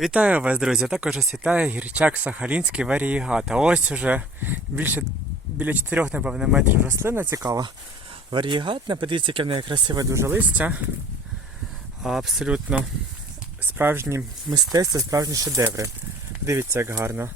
Вітаю вас, друзі! Також вас вітає гірчак Сахалінський варієгат. Ось уже більше біля 4, напевно, метрів рослина цікава. Варієгатна, подивіться, яке в неї красиве дуже листя. Абсолютно справжні мистецтво, справжні шедеври. Дивіться, як гарно.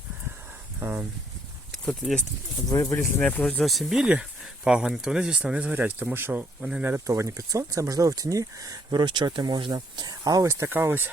Тут є ви- вилізли неї зовсім білі пагони, то вони, звісно, вони згорять, тому що вони не адаптовані під сонце, можливо, в тіні вирощувати можна. А ось така ось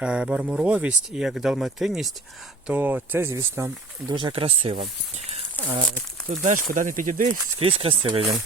мармуровість і як далматинність, то це, звісно, дуже красиво. Е, Тут, знаєш, куди не підійди, скрізь красивий він.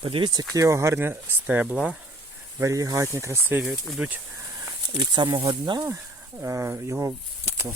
Подивіться, які його гарні стебла, варігатні, красиві. Йдуть від самого дна е, його цього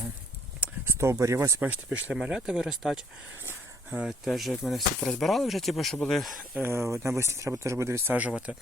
стовбурів. Ось бачите, пішли малята виростати. Е, Теж в мене всі порозбирали вже, ті, що були е, навесні, треба теж буде відсаджувати. Е,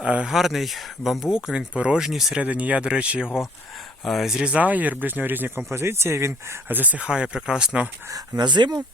Гарний бамбук, він порожній всередині. Я, до речі, його е, зрізаю, роблю з нього різні композиції. Він засихає прекрасно на зиму.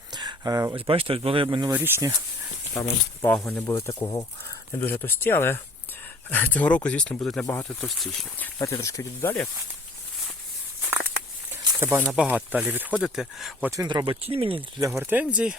Е, Ось бачите, ось були минулорічні там пагони були такого не дуже товсті, але цього року, звісно, будуть набагато товстіші. Давайте трошки відійду далі. Треба набагато далі відходити. От він робить тінь мені для гортензій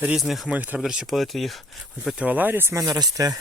різних моїх, треба, до речі, полити їх. От Петеоларіс в мене росте,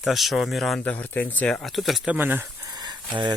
та що Міранда гортензія. А тут росте в мене е,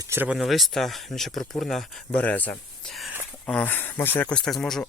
червонолиста, інша пурпурна береза. А, може якось так зможу.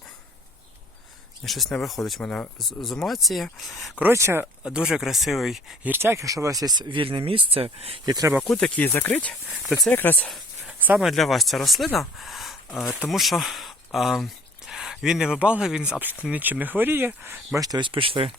Щось не виходить в мене з. Коротше, дуже красивий гірчак, якщо у вас є вільне місце і треба кутик її закрити, то це якраз саме для вас ця рослина. Е, Тому що е, він не вибагливий, він абсолютно нічим не хворіє. Бачите, ось пішли,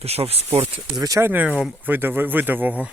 пішов спорт звичайного видового.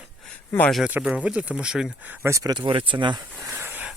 Майже треба його видати, тому що він весь перетвориться на,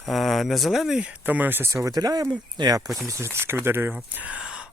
е, на зелений, то ми ось його видаляємо. Я потім трошки видалю його.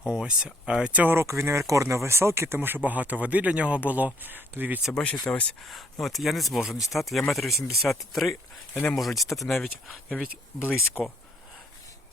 Ось. Е, Цього року він рекордно високий, тому що багато води для нього було. Dивіться, бачите, ось. Ну, от я не зможу дістати. Я метр вісімдесят три, я не можу дістати навіть, навіть близько.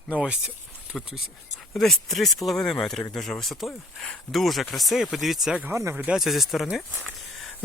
Ну ось тут ось. Ну, десь 3,5 метри він дуже висотою. Дуже красивий. Подивіться, як гарно виглядається зі сторони.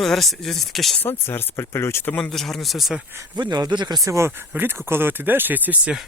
Ну, зараз таке ще сонце зараз палюче, тому не дуже гарно це все видно, але дуже красиво влітку, коли от ідеш, і ці всі,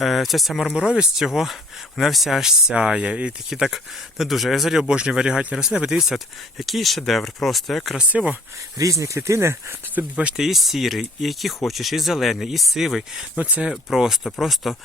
е, ця вся мармуровість його, вона вся аж сяє. І такі так, ну дуже. Я взагалі обожнюю варігатні рослини. Подивіться, от, який шедевр, просто як красиво. Різні клітини. Тут бачите, і сірий, і який хочеш, і зелений, і сивий. Ну це просто, просто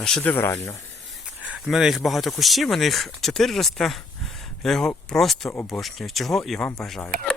е, шедеврально. У мене їх багато кущів, у мене їх чотири росте. Я його просто обожнюю, чого і вам бажаю.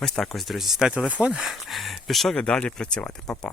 Ось так ось, друзі. Сідай телефон, пішов я далі працювати. Па-па.